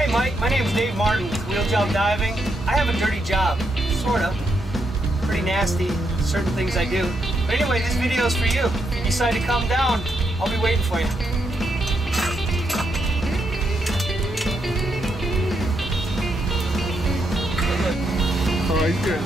Hey Mike, my name's Dave Martin with Wheel Job Diving. I have a dirty job, sorta. Pretty nasty, certain things I do. But anyway, this video is for you. If you decide to come down, I'll be waiting for you. Oh, he's good.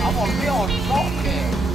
I want to be on the broadcast.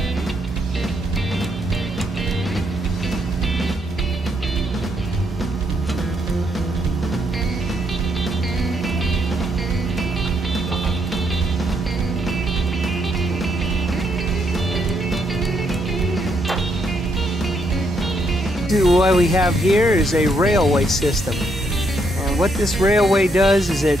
What we have here is a railway system. And what this railway does is it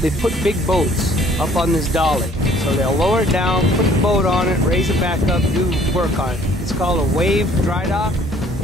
they put big boats up on this dolly. So they'll lower it down, put the boat on it, raise it back up, do work on it. It's called a wave dry dock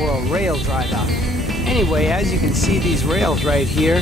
or a rail dry dock. Anyway, as you can see these rails right here,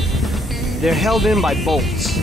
they're held in by bolts.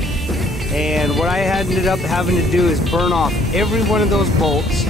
And what I ended up having to do is burn off every one of those bolts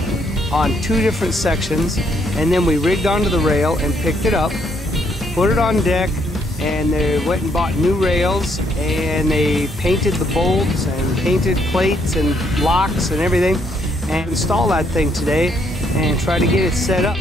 on two different sections and then we rigged onto the rail and picked it up, put it on deck, and they went and bought new rails and they painted the bolts and painted plates and locks and everything and install that thing today and try to get it set up